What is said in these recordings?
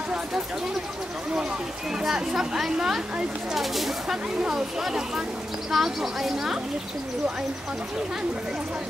Also das Ja, ich habe einmal, als ich da im Krankenhaus war, da war, war so einer, so ein Praktikant, der hat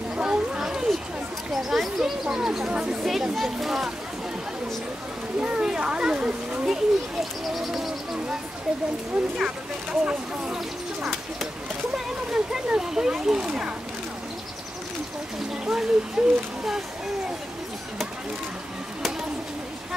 der reingekommen, da hat es jeden gefragt. Ja, alles. Der dann fünf. Oha. Guck mal, Emma, man kann das durchgehen. Oh, wie süß das ist.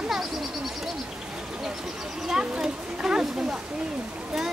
Kann das nicht schwimmen? Ja, kannst du. Da,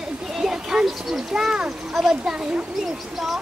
ja, kannst du, da. Aber da hinten nicht. Da,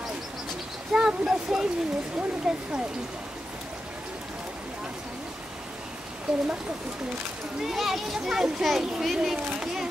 wo der Saving ist, ohne festhalten. Ja, der macht das nicht mehr. Okay, Felix, geh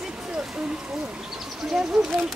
bitte irgendwo hin. Ja, wo denn?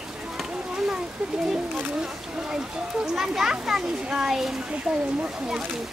Und man darf da nicht rein. Mit deiner Mutter nicht.